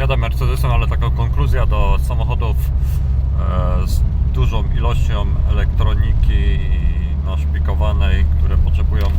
Jadę Mercedesem, ale taka konkluzja do samochodów e, z dużą ilością elektroniki naszpikowanej, które potrzebują e,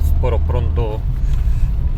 sporo prądu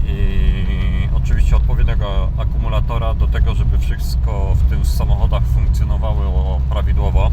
i oczywiście odpowiedniego akumulatora do tego, żeby wszystko w tym samochodach funkcjonowało prawidłowo.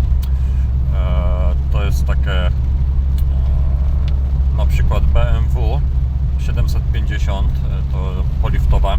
E, To jest takie e, na przykład BMW 750 e, to poliftowa,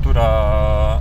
która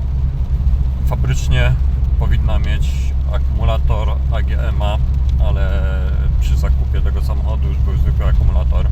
fabrycznie powinna mieć akumulator AGM-a, ale przy zakupie tego samochodu już był zwykły akumulator. E,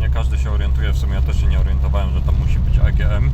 Nie każdy się orientuje, w sumie ja też się nie orientowałem, że tam musi być AGM.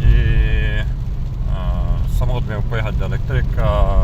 I e, samochód miał pojechać do elektryka,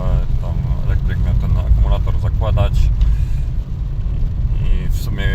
tam elektryk miał ten akumulator zakładać. I w sumie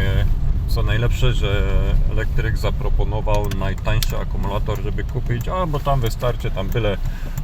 co najlepsze, że elektryk zaproponował najtańszy akumulator, żeby kupić, a bo tam wystarczy, tam byle,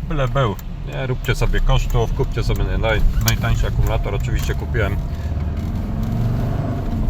byle był. Nie róbcie sobie kosztów, kupcie sobie naj, najtańszy akumulator. Oczywiście kupiłem.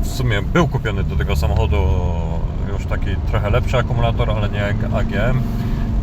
W sumie był kupiony do tego samochodu już taki trochę lepszy akumulator, ale nie jak AGM.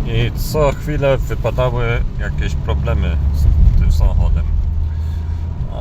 I co chwilę wypadały jakieś problemy z tym samochodem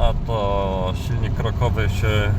a to silnik krokowy się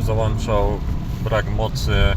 załączał, brak mocy, Eee,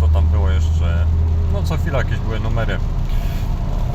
co tam było jeszcze, no co chwila jakieś były numery,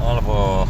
albo,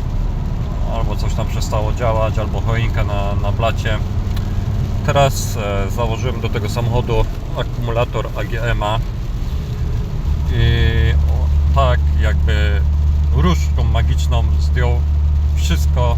albo coś tam przestało działać, albo choinka na, na blacie. Teraz e, założyłem do tego samochodu akumulator AGM-a i tak jakby różdżką magiczną zdjął wszystko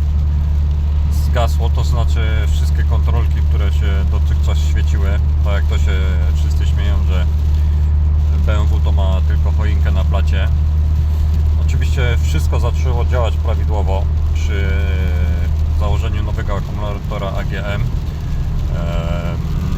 zgasło, to znaczy wszystkie kontrolki, które się dotychczas świeciły, tak jak to się wszyscy śmieją, że BMW to ma tylko choinkę na placie. Oczywiście wszystko zaczęło działać prawidłowo przy założeniu nowego akumulatora AGM.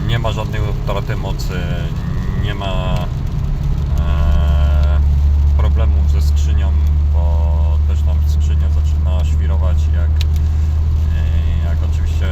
Nie ma żadnej utraty mocy, nie ma e, problemów ze skrzynią, bo też nam skrzynia zaczyna świrować jak i Jak oczywiście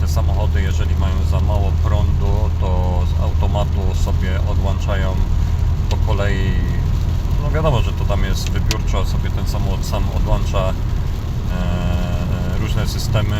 te samochody, jeżeli mają za mało prądu, to z automatu sobie odłączają po kolei. No wiadomo, że to tam jest wybiórczo, sobie ten samochód sam odłącza e, różne systemy,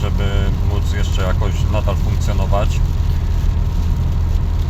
żeby móc jeszcze jakoś nadal funkcjonować.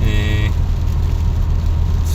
I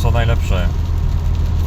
co najlepsze,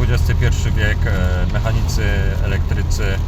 XXI wiek, e, mechanicy, elektrycy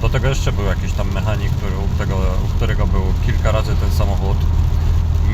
Do tego jeszcze był jakiś tam mechanik, który, u, tego, u którego był kilka razy ten samochód.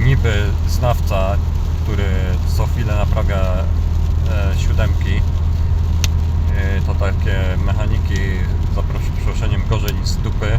Niby znawca, który co chwilę naprawia e, siódemki. E, to takie mechaniki za przeproszeniem gorzej niż dupy.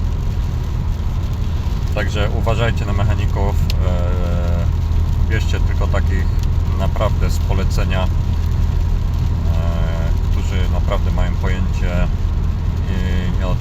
Także uważajcie na mechaników. E, bierzcie tylko takich naprawdę z polecenia, e, którzy naprawdę mają pojęcie i nie, od,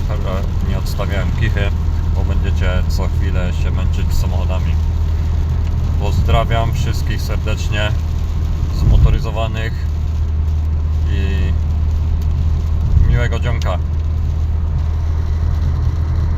nie odstawiałem kichy, bo będziecie co chwilę się męczyć samochodami. Pozdrawiam wszystkich serdecznie zmotoryzowanych